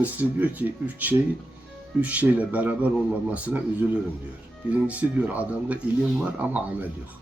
Mısri diyor ki üç şey üç şeyle beraber olmamasına üzülürüm diyor. Birincisi diyor adamda ilim var ama amel yok.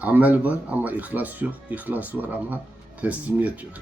Amel var ama ihlas yok. İhlas var ama teslimiyet yok.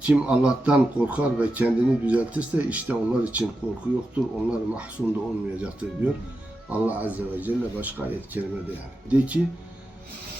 Kim Allah'tan korkar ve kendini düzeltirse işte onlar için korku yoktur. Onlar mahzun da olmayacaktır diyor. Allah Azze ve Celle başka ayet kerimede yani. De ki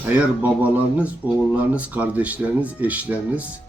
eğer babalarınız, oğullarınız, kardeşleriniz, eşleriniz,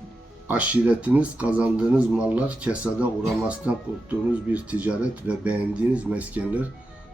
aşiretiniz kazandığınız mallar kesada uğramasından korktuğunuz bir ticaret ve beğendiğiniz meskenler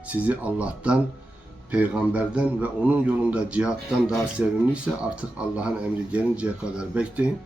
sizi Allah'tan, peygamberden ve onun yolunda cihattan daha sevimliyse artık Allah'ın emri gelinceye kadar bekleyin.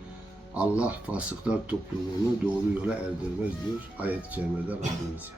Allah fasıklar topluluğunu doğru yola erdirmez diyor ayet-i kerimede Rabbimiz.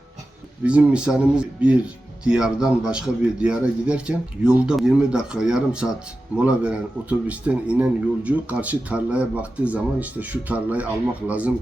Bizim misalimiz bir diyardan başka bir diyara giderken yolda 20 dakika yarım saat mola veren otobüsten inen yolcu karşı tarlaya baktığı zaman işte şu tarlayı almak lazım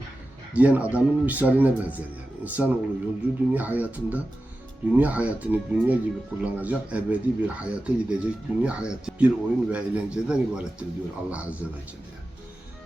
diyen adamın misaline benzer yani. İnsanoğlu yolcu dünya hayatında dünya hayatını dünya gibi kullanacak, ebedi bir hayata gidecek. Dünya hayatı bir oyun ve eğlenceden ibarettir diyor Allah Azze ve Celle.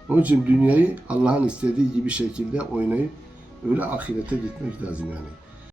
Onun için dünyayı Allah'ın istediği gibi şekilde oynayıp öyle ahirete gitmek lazım yani.